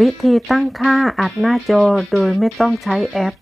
วิธีตั้งค่าอัดหน้าจอโดยไม่ต้องใช้แอป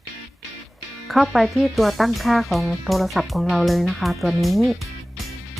เข้าไปที่ตัวตั้งค่าของโทรศัพท์ของเราเลยนะคะ ตัวนี้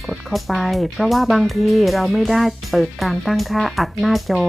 กดเข้าไป เพราะว่าบางทีเราไม่ได้เปิดการตั้งค่าอัดหน้าจอ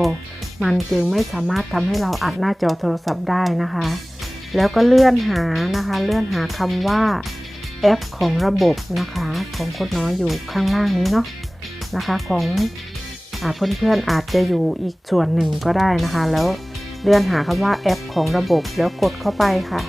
มันจึงไม่สามารถทำให้เราอัดหน้าจอโทรศัพท์ได้นะคะ แล้วก็เลื่อนหานะคะ เลื่อนหาคำว่าแอปของระบบนะคะ ของคนน้อยอยู่ข้างล่างนี้เนาะนะคะของ เพื่อนๆอาจจะอยู่อีกส่วนหนึ่งก็ได้นะคะ แล้วเลื่อนหาคำว่าแอปของระบบแล้วกดเข้าไปค่ะ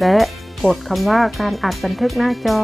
และกดคำว่าการอัดบันทึกหน้าจอ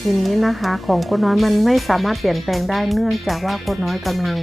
ทีนี้นะคะของคนน้อยมันไม่สามารถเปลี่ยนแปลงได้เนื่องจากว่าคนน้อยกำลัง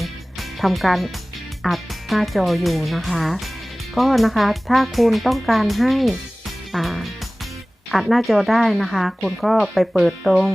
ทำการอัดหน้าจออยู่นะคะ ก็นะคะถ้าคุณต้องการให้อ,อัดหน้าจอได้นะคะ คุณก็ไปเปิดตรง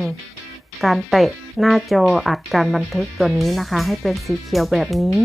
การเตะหน้าจออัดการบันทึกตัวนี้นะคะ ให้เป็นสีเขียวแบบนี้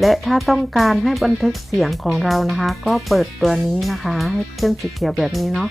และถ้าต้องการให้บันทึกเสียงของเรานะคะ ก็เปิดตัวนี้นะคะ ให้ขึ้นสีเขียวแบบนี้เนาะ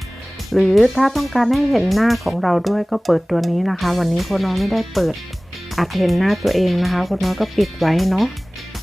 หรือถ้าต้องการให้เห็นหน้าของเราด้วยก็เปิดตัวนี้นะคะ วันนี้คนน้อยไม่ได้เปิดอัดเห็นหน้าตัวเองนะคะคนน้อยก็ปิดไว้เนาะ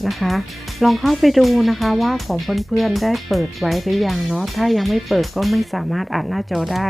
นะคะ ลองเข้าไปดูนะคะว่าของเพื่อนๆได้เปิดไว้หรือยังเนาะถ้ายังไม่เปิดก็ไม่สามารถอัดหน้าจอได้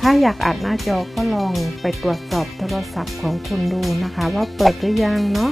ถ้าอยากอัดหน้าจอก็ลองไปตรวจสอบโทรศัพท์ของคุณดูนะคะ ว่าเปิดหรือยังเนาะ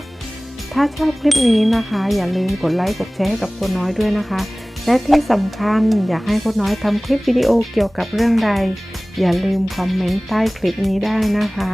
ถ้าชอบคลิปนี้นะคะ อย่าลืมกดไลค์กดแชร์ให้กับคนน้อยด้วยนะคะ และที่สำคัญอยากให้คนน้อยทำคลิปวิดีโอเกี่ยวกับเรื่องใด อย่าลืมคอมเมนต์ใต้คลิปนี้ได้นะคะ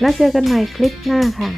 แล้วเจอกันใหม่คลิปหน้าค่ะ